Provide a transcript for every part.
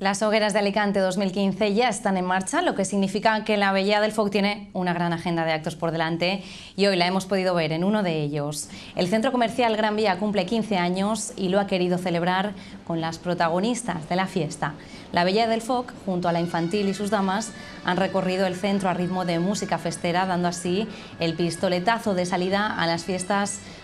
Las hogueras de Alicante 2015 ya están en marcha, lo que significa que la Bella del Foc tiene una gran agenda de actos por delante y hoy la hemos podido ver en uno de ellos. El centro comercial Gran Vía cumple 15 años y lo ha querido celebrar con las protagonistas de la fiesta. La Bella del Foc, junto a la infantil y sus damas, han recorrido el centro a ritmo de música festera, dando así el pistoletazo de salida a las fiestas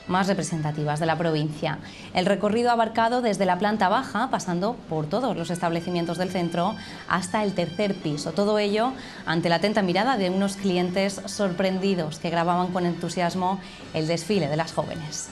más representativas de la provincia. El recorrido ha abarcado desde la planta baja, pasando por todos los establecimientos del centro, hasta el tercer piso. Todo ello ante la atenta mirada de unos clientes sorprendidos que grababan con entusiasmo el desfile de las jóvenes.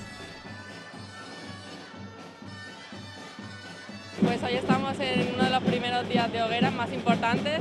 Pues hoy estamos en uno de los primeros días de hogueras más importantes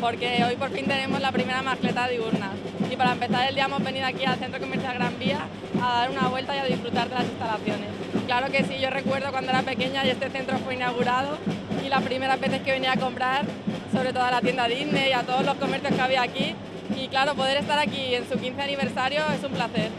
porque hoy por fin tenemos la primera mascleta diurna y para empezar el día hemos venido aquí al Centro Comercial Gran Vía a dar una vuelta y a disfrutar de las instalaciones. Claro que sí, yo recuerdo cuando era pequeña y este centro fue inaugurado y las primeras veces que venía a comprar, sobre todo a la tienda Disney y a todos los comercios que había aquí, y claro, poder estar aquí en su 15 aniversario es un placer.